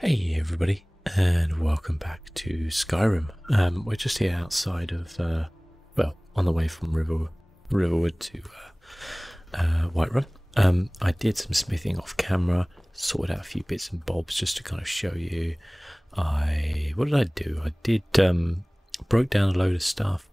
Hey everybody, and welcome back to Skyrim. Um, we're just here outside of, uh, well, on the way from River Riverwood to uh, uh, Whiterun. Um, I did some smithing off camera, sorted out a few bits and bobs just to kind of show you. I what did I do? I did um, broke down a load of stuff,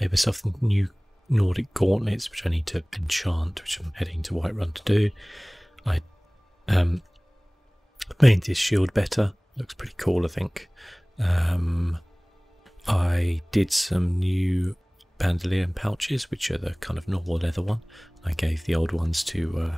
made myself some new Nordic gauntlets, which I need to enchant, which I'm heading to Whiterun to do. I um, made this shield better. Looks pretty cool, I think. Um, I did some new bandolier pouches, which are the kind of normal leather one. I gave the old ones to uh,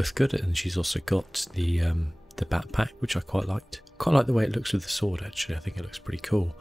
Uthgerd, and she's also got the um, the backpack, which I quite liked. Quite like the way it looks with the sword, actually. I think it looks pretty cool.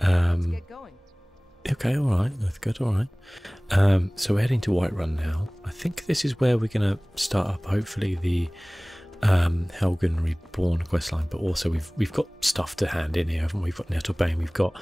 Um, okay, all right, Uthgerd, all right. Um, so we're heading to Whiterun now. I think this is where we're going to start up, hopefully, the um, Helgen Reborn questline, but also we've we've got stuff to hand in here, haven't we? We've got Nettlebane, we've got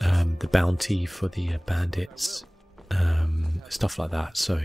um, the bounty for the uh, bandits, um, stuff like that. So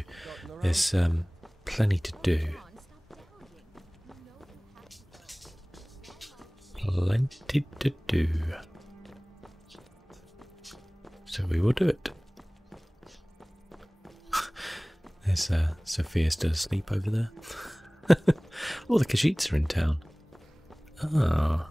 there's um, plenty to do. Plenty to do. So we will do it. There's uh, Sophia still asleep over there. oh, the Khajiits are in town. Ah.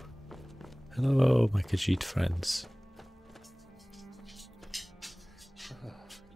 Hello, my Khajiit friends.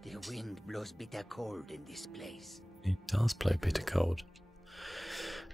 The wind blows bitter cold in this place. It does blow bitter cold.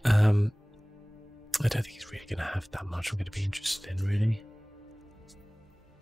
Um, I don't think he's really going to have that much I'm going to be interested in, really.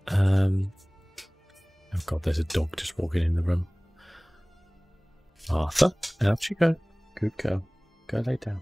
Um, oh god, there's a dog just walking in the room. Arthur, out you go. Good girl. Go lay down.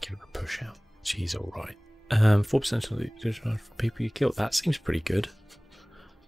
Give her a push out. She's alright. Um, 4% of the people you killed. That seems pretty good.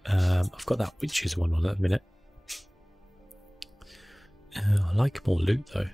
Um, I've got that witches one on at the minute. Uh, I like more loot though.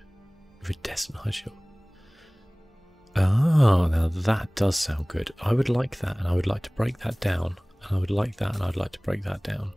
Iridescent high shield. Ah, now that does sound good. I would like that, and I would like to break that down. And I would like that, and I'd like to break that down.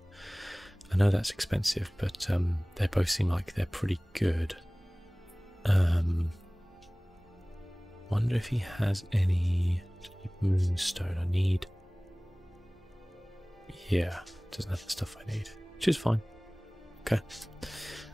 I know that's expensive, but um, they both seem like they're pretty good. Um, wonder if he has any moonstone. I need. Yeah, doesn't have the stuff I need, which is fine. Okay.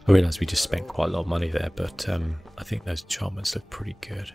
I realise we just spent quite a lot of money there, but um, I think those enchantments look pretty good.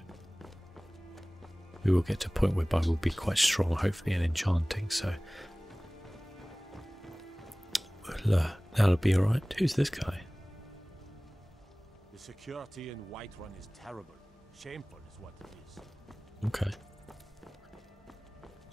We will get to a point whereby we'll be quite strong, hopefully, in enchanting, so that'll be alright. Who's this guy? The security in Whiterun is terrible. Shameful is what it is. Okay.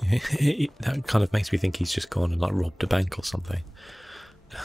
that kind of makes me think he's just gone and like robbed a bank or something.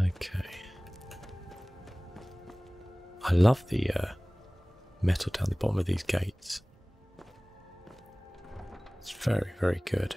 okay. I love the uh, metal down the bottom of these gates. It's very, very good.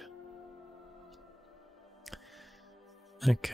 Okay.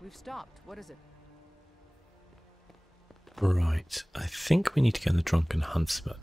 We've stopped. What is it? Right. I think we need to go in the Drunken Huntsman.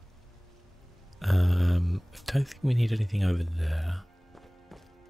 Um, I don't think we need anything over there.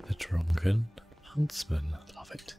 The Drunken Huntsman. Love it.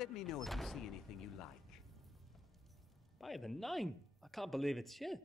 Let me know if you see anything you like. By the nine! I can't believe it's you.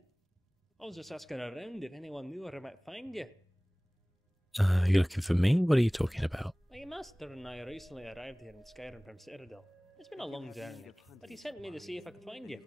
I was just asking around if anyone knew where I might find you. Uh, you looking for me? What are you talking about? My master and I recently arrived here in Skyrim from Cyrodiil. It's been a long journey, but he sent me to see if I could find you.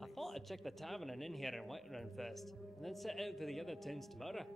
I thought I'd check the tavern and inn here in Whiterun first, and then set out for the other towns tomorrow.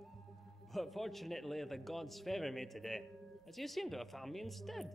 But fortunately, the gods favour me today, as you seem to have found me instead.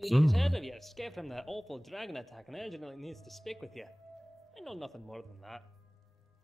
He's Hmm. heard of your escape from that awful dragon attack and urgently needs to speak with you. I know nothing more than that.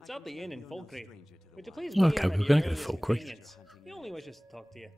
It's at the inn in Falkreath. Would you please Okay, we're gonna go to earliest He only wishes to talk to you.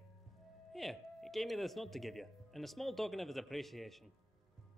Here, he gave me this note to give you, and a small token of his appreciation.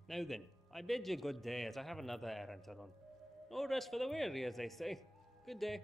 Now then, I bid you good day, as I have another errand to run. No rest for the weary, as they say. Good day.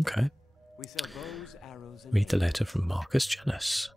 Okay. We sell bows, arrows, and Read the letter from Marcus Janus.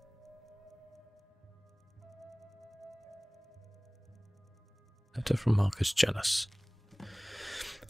Letter from Marcus Janus.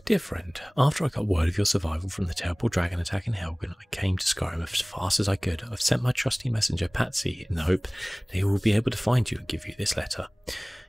Dear friend, after I got word of your survival from the terrible dragon attack in Helgen, I came to Skyrim as fast as I could. I've sent my trusty messenger Patsy in the hope that he will be able to find you and give you this letter.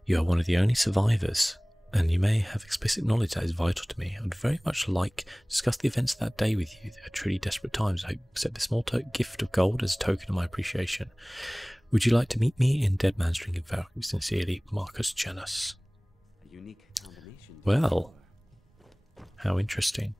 You are one of the only survivors, and you may have explicit knowledge that is vital to me. I would very much like to discuss the events of that day with you. They are truly desperate times. I hope accept this small gift of gold as a token of my appreciation. Would you like to meet me in Dead Man's Drink in Falkreath? Sincerely, Marcus Janus. A unique combination. Well, how interesting.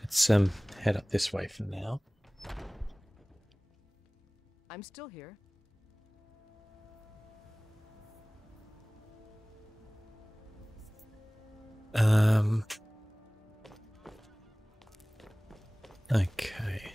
Let's um head up this way for now. I'm still here. Um. Okay.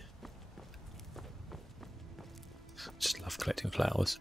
Just love collecting flowers.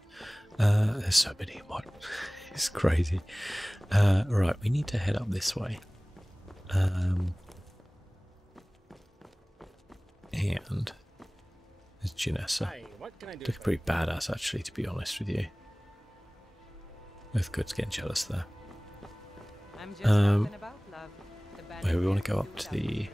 Uh, there's so many. What? It's crazy. Uh, right, we need to head up this way. Um. And there's Jenassa. what can Looking pretty badass, actually, to be honest with you. Both goods getting jealous there. I'm Um, out and about, love. The wait, bandit we wanna go up to the-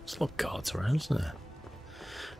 There's a lot of guards around, isn't there?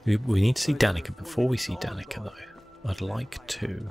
We, we need to see Danica. Before we see Danica, though, I'd like to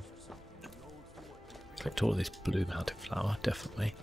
collect all this blue mountain flower, definitely.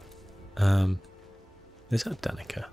Um, is that Danica?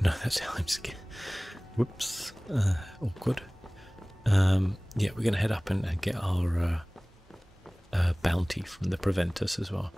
No, that's Heimskr. Whoops. Uh, awkward. Um, yeah, we're going to head up and, and get our uh, uh, bounty from the Proventus as well.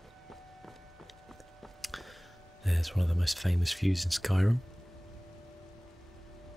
There's one of the most famous views in Skyrim.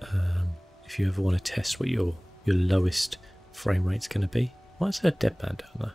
Um, if you ever want to test what your your lowest frame rate's going to be, why is there a dead man down there?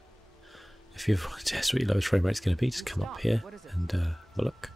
If you ever want to test what your lowest frame rate is going to be, just come up here and uh, have a look.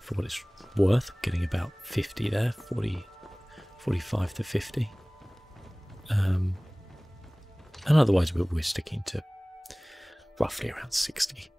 For what it's worth, I'm getting about 50 there, 40, 45 to 50. Um, and otherwise, we're, we're sticking to roughly around 60.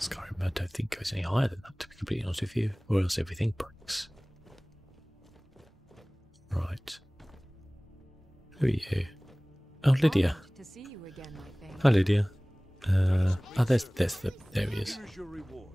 Skyrim, I don't think goes any higher than that, to be completely honest with you, or else everything breaks. Right. Who are you? Oh, Lydia. Honored To see you again, my babe. Hi, Lydia. Uh, oh, there's, there's the, there he is. Here's your reward.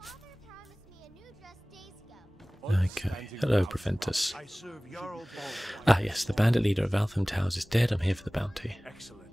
Father promised me a new dress days ago. Okay. Hello, Proventus. I serve Jarl Balgruuf. Ah, yes, the bandit leader of Valtheim Towers is dead. I'm here for the bounty. Excellent.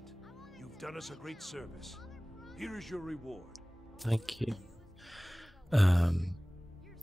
You've done us a great service. Here is your reward. Thank you. Um,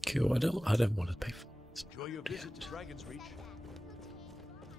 cool. I don't, I don't want to pay for this. Enjoy your visit to Dragon's Reach.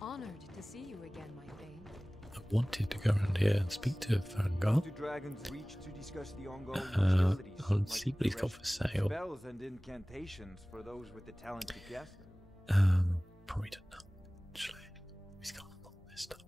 Honored to see you again, my babe. I wanted to go around here and speak to Farengar. to Dragon's Reach to discuss the ongoing Uh, facilities, I'll see what he's got for sale. Spells and incantations for those with the talent to guess. Um, probably don't know. Actually, he's got a lot of this stuff.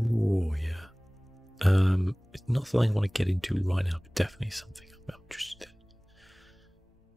Oh yeah. Um, it's not something I want to get into right now, but definitely something I'm interested in.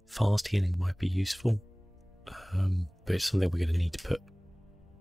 Fast healing might be useful, um, but it's something we're going to need to put.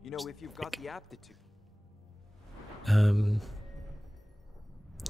You know, if you've got the aptitude. Um,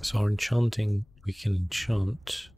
so our enchanting, we can enchant.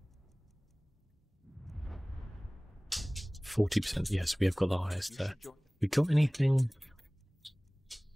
Forty percent. Yes, we have got the highest there. We got anything?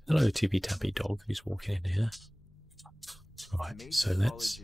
Hello, Tippy Tappy dog who's walking in here. Right, so let's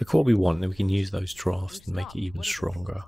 look what we want, then we can use those drafts and make it even stronger.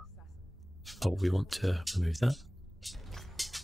Oh, we want to remove that.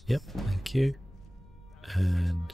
Yep, thank you. And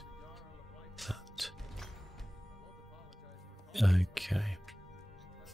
Okay.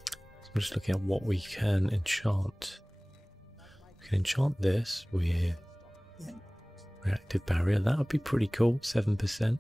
So I'm just looking at what we can enchant. We can enchant this with reactive barrier. That would be pretty cool. Seven percent.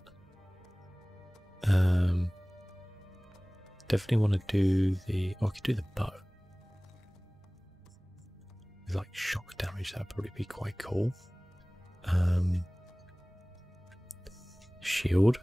Um, definitely want to do the. Oh, I could do the bow. With like shock damage, that'd probably be quite cool. Um, shield.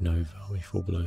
Nova. We fall below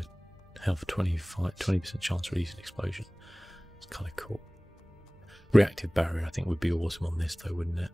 health 25, 20% chance of releasing explosion. It's kind of cool. Reactive barrier, I think, would be awesome on this, though, wouldn't it?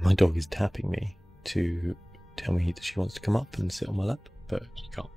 My dog is tapping me to tell me that she wants to come up and sit on my lap, but she can't.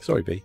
Sorry, B.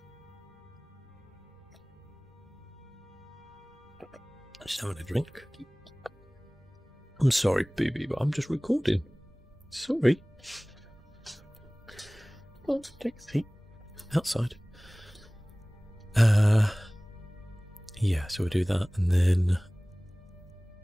I'm just having a drink. I'm sorry, BB, but I'm just recording. Sorry. Well, take a seat. Outside. Uh, yeah, so we'll do that, and then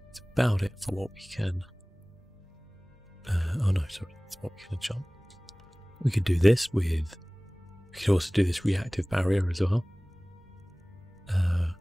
it's about it for what we can. Uh, oh no, sorry, that's what we can enchant. We could do this with. We could also do this reactive barrier as well. Uh,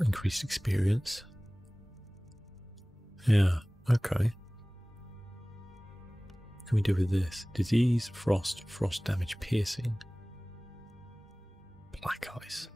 increased experience. Yeah, okay. What can we do with this? Disease, frost, frost damage, piercing. Black ice.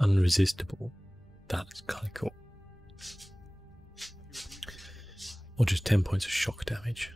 Unresistible. That is kind of cool. Or just 10 points of shock damage.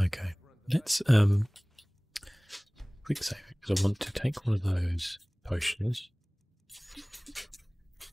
Okay, let's um quick save it because I want to take one of those potions.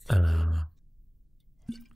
Uh,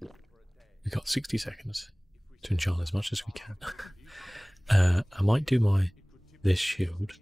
we've got 60 seconds to enchant as much as we can. uh, I might do my this shield.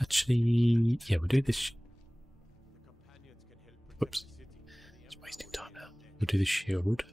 Actually, yeah, we'll do this. Whoops, it's wasting time now. We'll do the shield.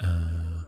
Uh,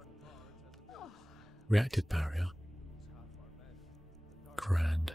reactive barrier. Grand.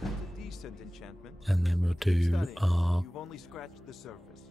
That's a decent enchantment. And then we'll do our You've only scratched the surface.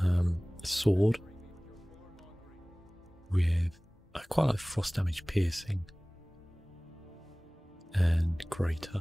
um, sword quite like frost damage piercing and greater.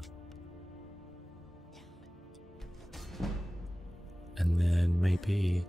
And then maybe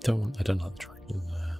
don't want I don't like the triangle there.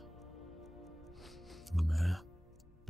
There.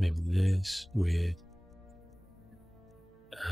Maybe this with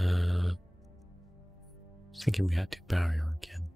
uh thinking reactive barrier again.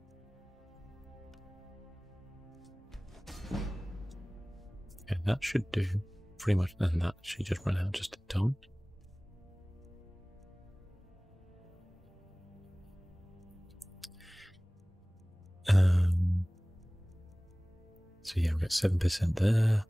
Okay, that should do pretty much. And that She just ran out just in time. Um, so yeah, we've got seven percent there.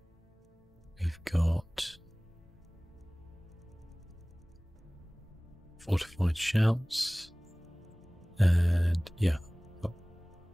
We've got fortified shouts, and yeah, got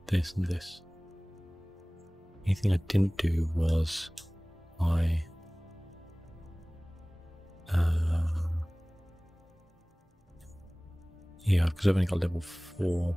this and this. Anything I didn't do was I uh, yeah, because I've only got level four.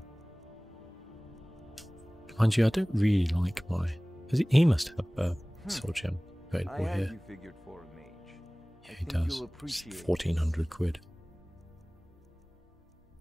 Mind you, I don't really like my. He, he must have a sword gem available here. you figured for a mage. Yeah, he does. It's fourteen hundred quid.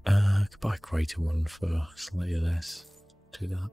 Uh, I could buy a greater one for slightly less. Do that.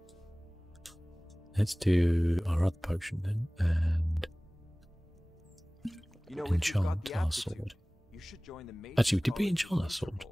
Let's do our other potion then, and enchant our sword. You should join the Actually, did we enchant our sword?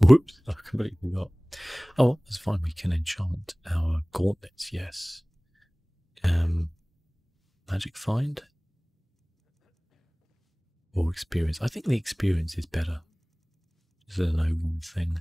Whoops, I completely forgot. Oh, that's fine. We can enchant our gauntlets, yes. Um, magic find or experience. I think the experience is better. This is an overall thing.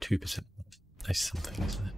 Two percent. That's something, isn't it?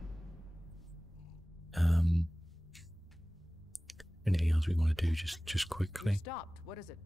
Um, anything else we want to do? Just, just quickly. Stopped. What is it?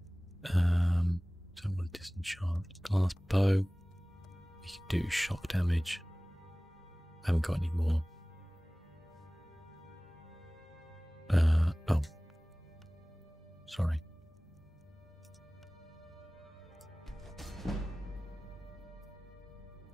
Um, don't want to disenchant. Glass bow. We can do shock damage. I haven't got any more. Uh, oh. Sorry.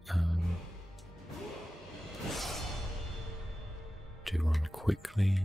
Um, do one quickly.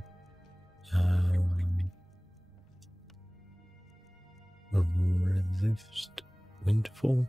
Windfall.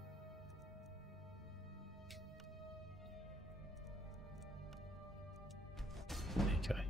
Okay.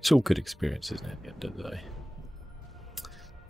It's all good experience, isn't it, at the end of the day?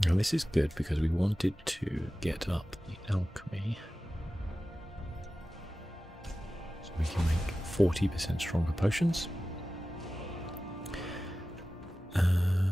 Now this is good because we wanted to get up the alchemy. So we can make 40% stronger potions. Uh,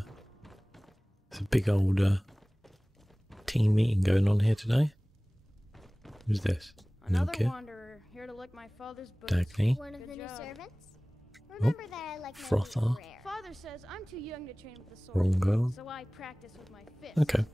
a big old uh, team meeting going on here today. Who's this? Another Milky? wanderer here to lick my father's boots. Dagny? One of the Good new servants? Remember that I like my rare. Father says I'm too young to train with the sword, Rongo? so I practice with my fists. Okay.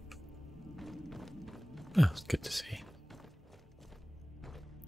Oh, it's good to see.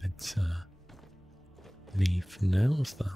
Let's uh, leave for now. What's that?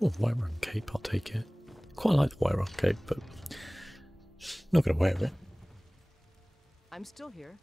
Oh, Whiterun cape. I'll take it. Quite like the Whiterun cape, but not going to wear it. I'm still here.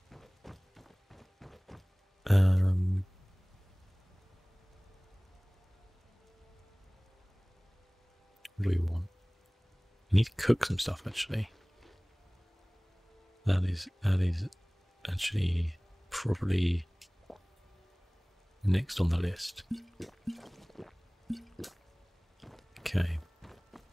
Um. What do we want? We need to cook some stuff actually. That is that is actually probably next on the list. Okay.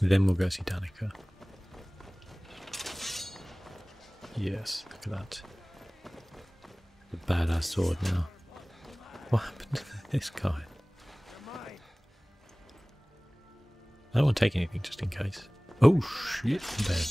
Then we'll go see Danica. Yes, look at that. The badass sword now. What happened to this guy? I don't want to take anything just in case. Oh shit, bed.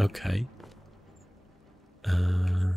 Okay. Uh,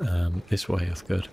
um, this way is good.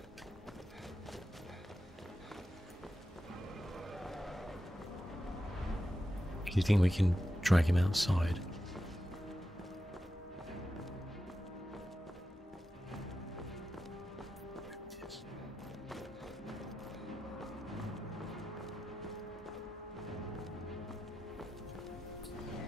Do you think we can drag him outside?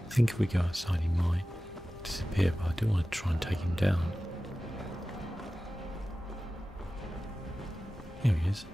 I think if we go outside he might disappear, but I do want to try and take him down. Here he is.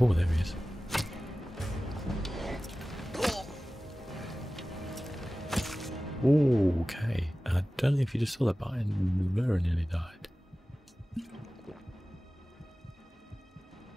Oh, there he is. Oh, okay. I don't know if you just saw that, but I very nearly died.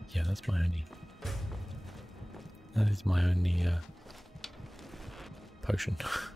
Yeah, that's my only. That is my only uh, potion.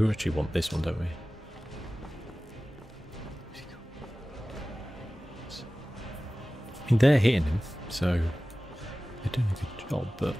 We actually want this one, don't we? I mean, they're hitting him, so they're doing a good job, but.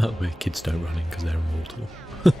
That way kids don't run in because they're immortal.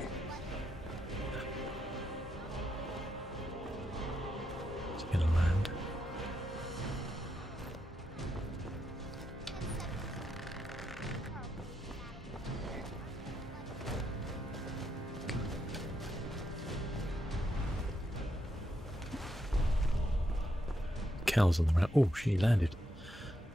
On the ground. Oh, she landed.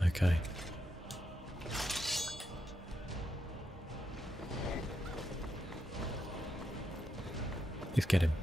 Okay. Let's get him.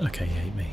Okay, he ate me.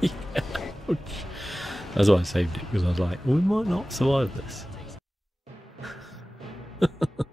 yeah. That's why I saved it, because I was like, we might not survive this.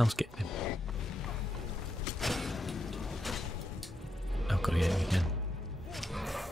Cows get him. Oh god, he ate me again.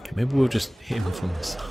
Okay, maybe we'll just hit him from the side.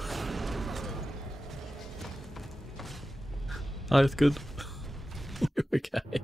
Oh, that's good. okay.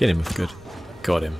Get him if good. Got him.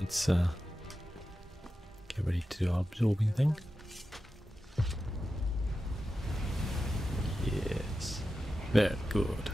It's uh get ready to do our absorbing thing. Yes. Very good.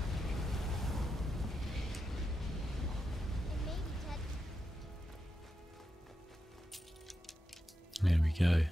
There we go.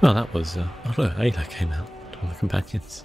Well, that was. Uh, oh, look, Aela came out. One of the companions.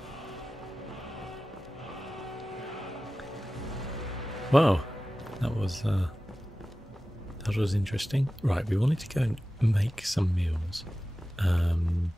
Wow, that was. Uh, that was interesting. Right, we wanted to go and make some meals. Um,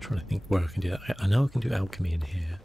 trying to think where I can do that. I, I know I can do alchemy in here.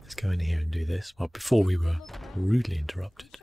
Let's go in here and do this. Well, before we were rudely interrupted.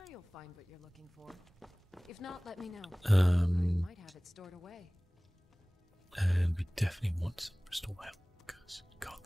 I'm definitely want some restore health because God.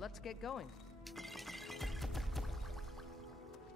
Let's get going.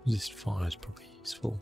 This fire is probably useful.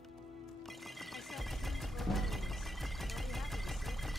I sell things for always. I'll be happy to serve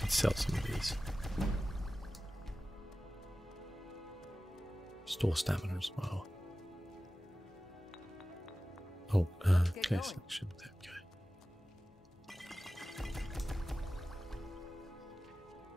Let's sell some of these. Store stamina as well. Oh, uh, selection. There we go.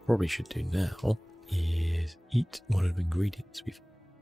Probably should do now is eat one of the ingredients. We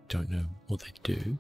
don't know what they do.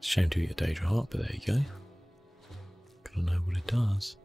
Shame to eat a Daedra heart, but there you go. Gotta know what it does.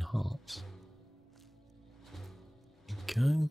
Human hearts. Go.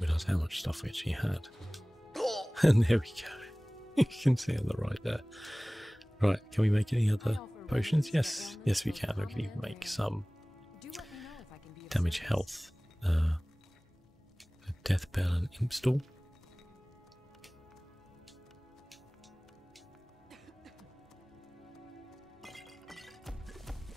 realize how much stuff we actually had. And there we go. You can see on the right there. Right, can we make any other potions? Yes, yes we can. We can even make some damage health. Uh, death bell and imp stool.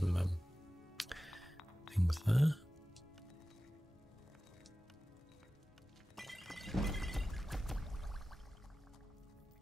Some um, things there.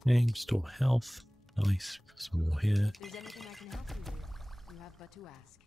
Name, store health. Nice. Some more here. If there's anything I can help you with, you have but to ask.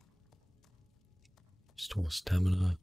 Store stamina.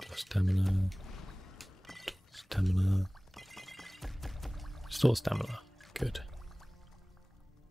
Store stamina. Store stamina. Store stamina. Good.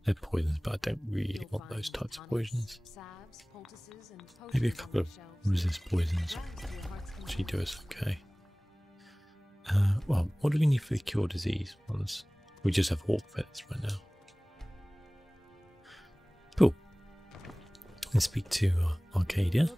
They're poisons, but I don't really want those types of poisons. and Maybe a couple of resist poisons. Browse to your heart's Actually, do us okay. Uh, well, what do we need for the cure disease ones? We just have hawk feathers right now. Cool. Let's speak to uh, Arcadia.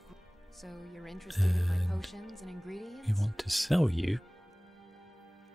So you're interested in my potions and ingredients? We want to sell you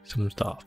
some stuff.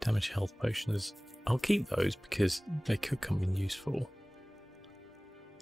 Damage health potions. I'll keep those because they could come in useful.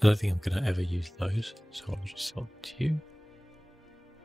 I don't think I'm going to ever use those, so I'll just sell to you.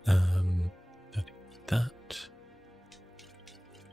Um, don't need that.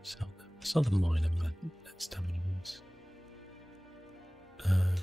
Sell them. Sell the minor man. Stamina ones. Uh,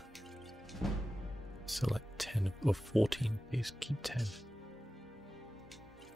so like 10 or 14 please keep 10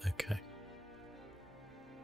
okay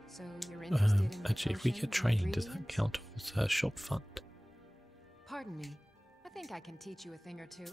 So you're interested um, in actually if we get training does that count towards uh, shop fund Pardon me. I think I can teach you a thing or two.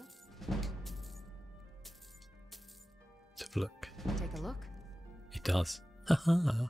let's have a look Take a look. it does Haha.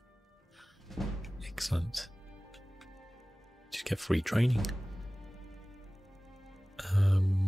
excellent just get free training um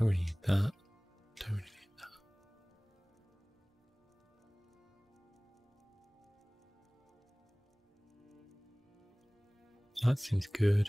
Don't really need that. Don't really need that. That seems good.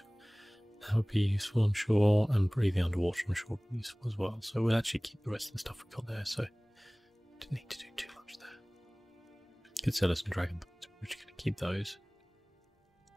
That would be useful, I'm sure, and breathing underwater, I'm sure, would be useful as well. So we'll actually keep the rest of the stuff we got there. So didn't need to do too much there. Could sell us some dragon points. We're just going to keep those.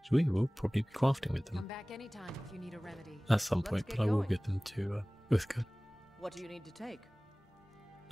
So we will probably be crafting with Come them back anytime if you need a remedy. at some point, but I will get them to uh, Uthka. What do you need to take?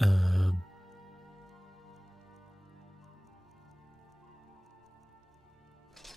Um,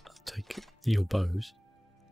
I'll take your bows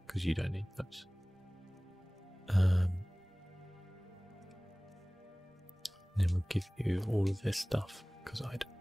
because you don't need those. Um, then we'll give you all of this stuff because I don't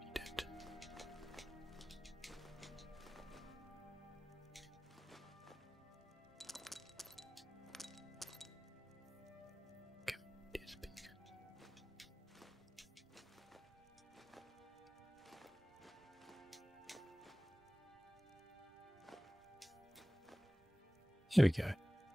Here we go.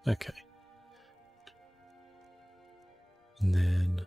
Okay. And then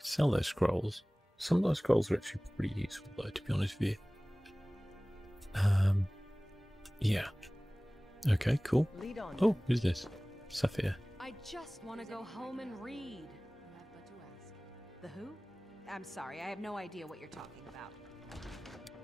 sell those scrolls. Some of those scrolls are actually pretty useful though, to be honest with you. Um yeah. Okay, cool. Oh, who's this? Saphir. I just want to go home and read. You have but to ask. The who? I'm sorry, I have no idea what you're talking about.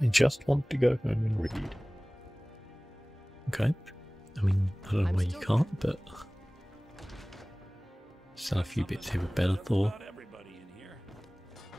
I just want to go home and read. Okay. I mean, I don't know I'm why you can't, but sell a few bits here with Belethor. About everybody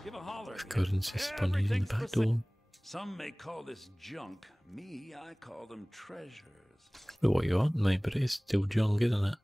in a holler. If if God insists upon using the back door. Some may call this junk. Me, I call them treasures. Look what you want, mate, but it is still junk, isn't it?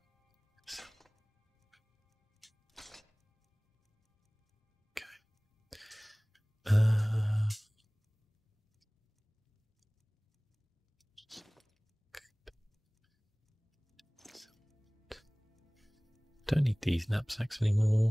Don't need these knapsacks anymore.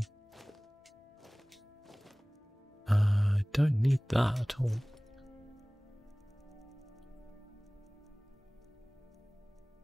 I don't need that at all.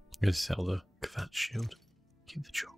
I'm going to sell the Kvat shield. Keep the job.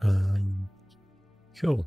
Um, cool.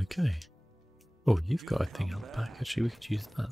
Okay. Oh, you've got a thing out the back. Actually, we could use that.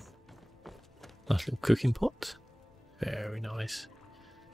Nice little cooking pot. Very nice.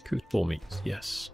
Cooked boar meats, yes.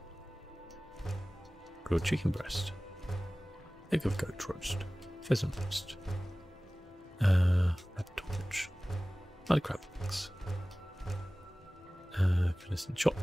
Grilled chicken breast. Egg of goat roast. Pheasant roast. Uh, red torch. Mud crab legs. Uh, venison chop.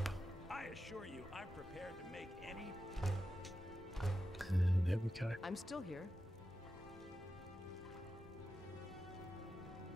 I assure you, I'm prepared to make any. And there we go. I'm still here.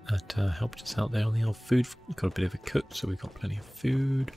That uh, helped us out there on the old food. Got a bit of a cook, so we've got plenty of food.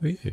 Who are you?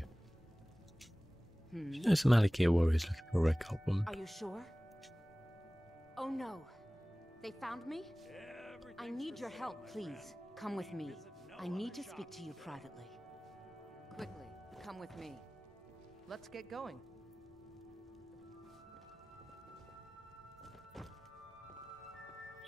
Hmm. You know some Alik'r warriors looking for a Redguard woman. Are you sure? Oh no. They found me? I need your help, please. Come with me. I need to speak to you privately. Quickly, come with me. Let's get going.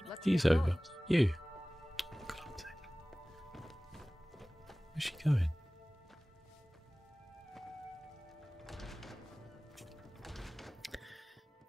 Let's He's over. You. Where's she going?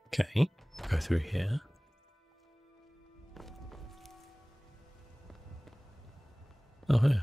Okay, go through here. Oh yeah,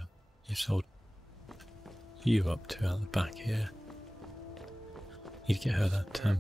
you sold you up to out the back here. Need to get her that um.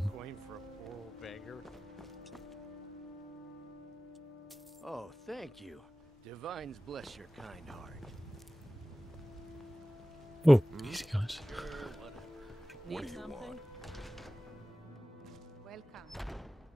Oh, thank you. Divines bless your kind heart. Oh, easy guys. What Need something? Welcome.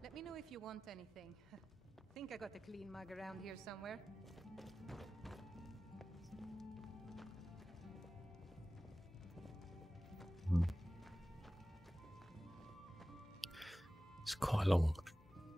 Let me know if you want anything. I Think I got a clean mug around here somewhere. Hmm. It's quite a long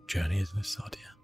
journey, isn't it, Saadia?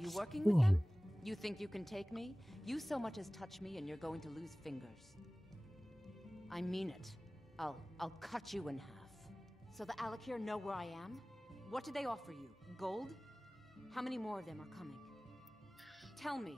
You working with them? You think you can take me? You so much as touch me and you're going to lose fingers. I mean it. I'll I'll cut you in half. So the Alik'r know where I am? What did they offer you? Gold? How many more of them are coming? Tell me.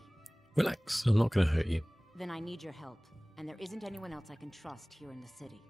Relax, I'm not going to hurt you. Then I need your help, and there isn't anyone else I can trust here in the city.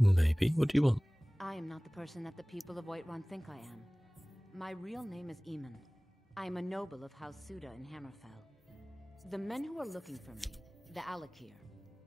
Maybe. What do you want? I am not the person that the people of Whiterun think I am. My real name is Iman. I am a noble of House Suda in Hammerfell. The men who are looking for me, the Alik'r,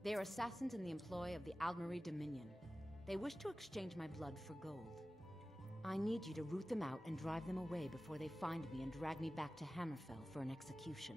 they are assassins in the employ of the Aldmeri Dominion. They wish to exchange my blood for gold. I need you to root them out and drive them away before they find me and drag me back to Hammerfell for an execution.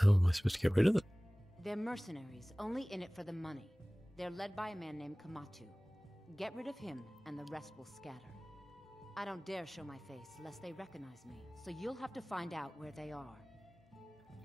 How am I supposed to get rid of them? They're mercenaries, only in it for the money. They're led by a man named Kematu. Get rid of him, and the rest will scatter. I don't dare show my face, lest they recognize me, so you'll have to find out where they are.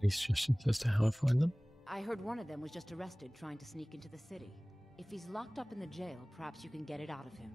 Any suggestions as to how I find them? I heard one of them was just arrested trying to sneak into the city. If he's locked up in the jail, perhaps you can get it out of him.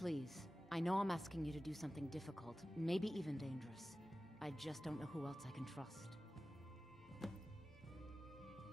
Please, I know I'm asking you to do something difficult, maybe even dangerous. I just don't know who else I can trust.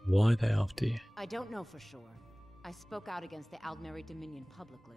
Why are they after you? I don't know for sure. I spoke out against the Aldmeri Dominion publicly.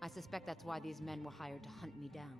I suspect that's why these men were hired to hunt me down.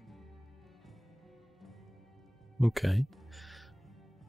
Okay.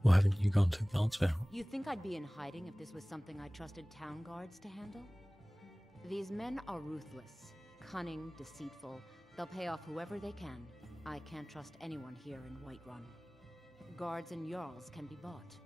Why haven't you gone to Glancevale? You think I'd be in hiding if this was something I trusted town guards to handle? These men are ruthless, cunning, deceitful. They'll pay off whoever they can. I can't trust anyone here in Whiterun. Guards and Jarls can be bought.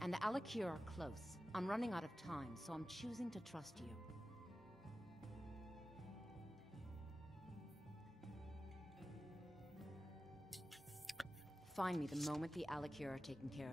And the Alik'r are close. I'm running out of time, so I'm choosing to trust you. Find me the moment the Alik'r are taken care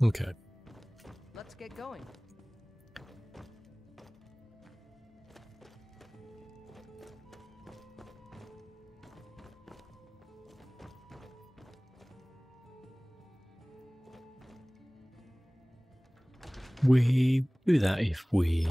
of. Okay. Let's get going. We do that if we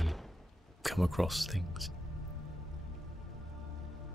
come across things.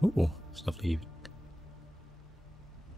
Oh, it's lovely.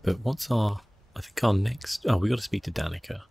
But what's our... I think our next... Oh, we got to speak to Danica.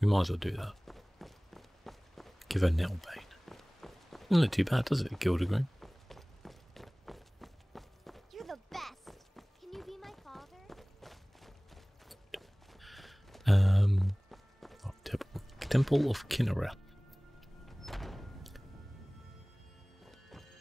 We might as well do that. Give her Nettlebane. Doesn't look too bad, does it, Gildergreen? You're the best. Can you be my father? Um, oh, Temple, Temple of Kynareth.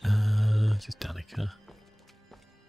Uh, this is Danica.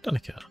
Danica.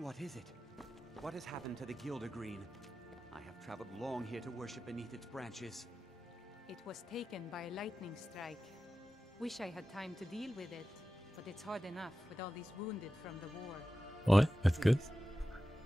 What is it? What has happened to the Gildergreen? I have traveled long here to worship beneath its branches. It was taken by a lightning strike. Wish I had time to deal with it, but it's hard enough with all these wounded from the war. Alright, that's good.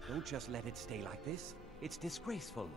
Don't just let it stay like this. It's disgraceful.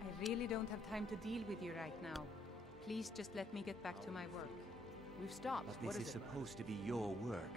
I really don't have time to deal with you right now. Please just let me get back to my work. We've stopped. But What this is is it? supposed to be your work.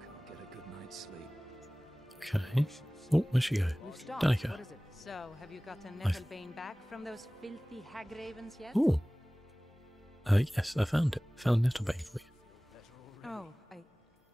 Can't get a good night's sleep. Okay. Oh, where'd she go? Danica. What is it? So, have you gotten Nettlebane back from those filthy hag ravens yet? Oh. Uh, yes, I found it. Found Nettlebane for you. Oh, I.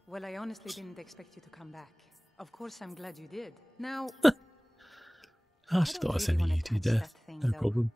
Well, I honestly didn't expect you to come back. Of course, I'm glad you did. Now, I just thought I'd send you to death. thing, No though. problem.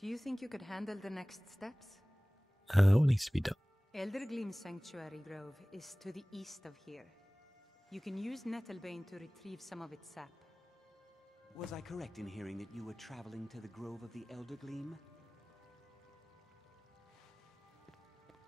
do you think you could handle the next steps? Uh, what needs to be done? Eldergleam Sanctuary Grove is to the east of here. You can use Nettlebane to retrieve some of its sap. Was I correct in hearing that you were traveling to the Grove of the Eldergleam?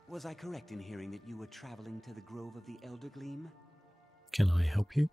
Was I correct in hearing that you were traveling to the Grove of the Eldergleam? Can I help you?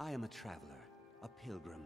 I am a traveler, a pilgrim.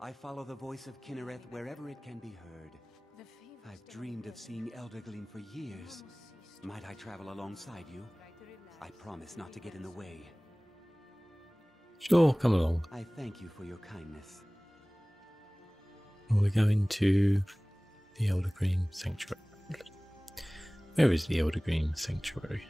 I follow the voice of Kynareth wherever it can be heard. I've dreamed of seeing Eldergleam for years. Might I travel alongside you? I promise not to get in the way. Sure, come along. I thank you for your kindness. We're going to the Elder Green Sanctuary. Where is the Elder Green Sanctuary?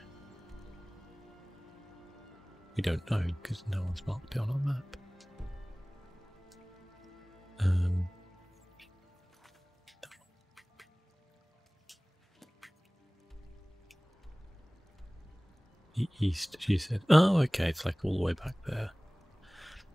We don't know because no one's marked it on our map. Um, the east, she said. Oh, okay, it's like all the way back there.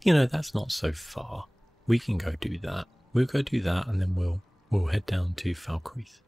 You know, that's not so far. We can go do that. We'll go do that, and then we'll we'll head down to Falkreath.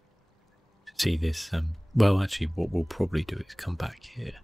to see this. Um, well, actually, what we'll probably do is come back here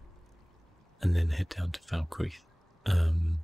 and then head down to Falkreath. Um,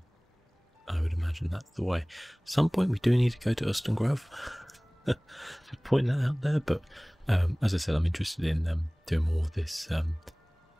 I would imagine that's the way. At some point, we do need to go to Ustengrav. Just point that out there. But um, as I said, I'm interested in um, doing more of this um,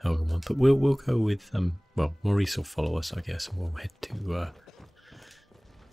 one. But we'll we'll go with um, well, Maurice will follow us, I guess, and we'll head to uh,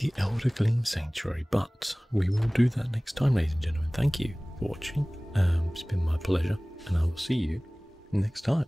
the Eldergleam Sanctuary. But we will do that next time, ladies and gentlemen. Thank you for watching. Um, it's been my pleasure, and I will see you next time.